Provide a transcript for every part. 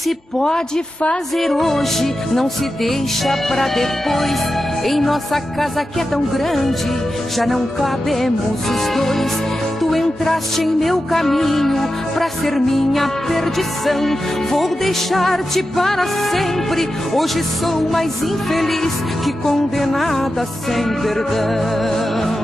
se pode fazer hoje não se deixa pra depois. Em nossa casa que é tão grande, já não cabemos os dois. Tu entraste em meu caminho pra ser minha perdição. Vou deixar-te para sempre. Hoje sou mais infeliz que condenada sem perdão.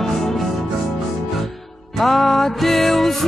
Adeus,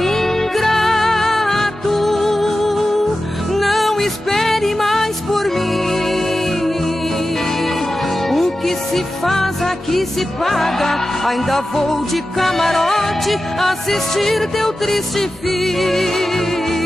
se faz aqui se paga. Ainda vou de camarote assistir teu triste fim.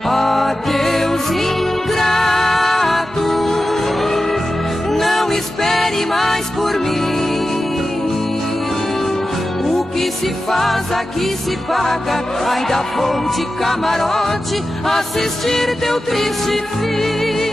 Adeus, ingrato. Não espere mais por mim que se faz aqui se paga. Ainda vou de camarote assistir teu triste fim.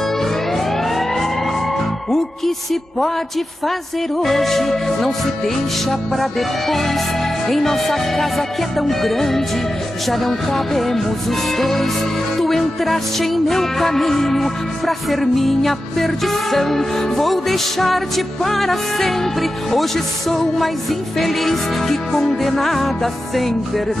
O que se pode fazer hoje não se deixa para depois. Em nossa casa que é tão grande, já não cabemos os dois. Tu entraste em meu caminho pra ser minha perdição. Vou deixar-te para sempre. Hoje sou mais infeliz que condenada sem perdão.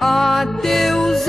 Adeus,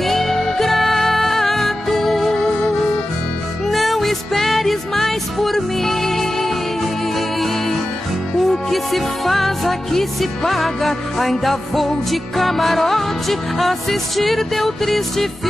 Que se faz aqui se paga. Ainda vou de camarote assistir teu triste fim.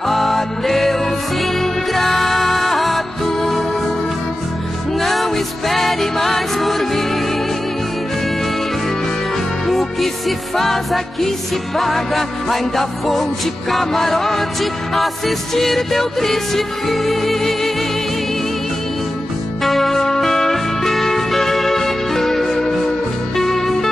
Adeus, ingrato. Não espere mais por mim. O que se faz aqui se paga. Ainda vou de camarote assistir teu triste fim.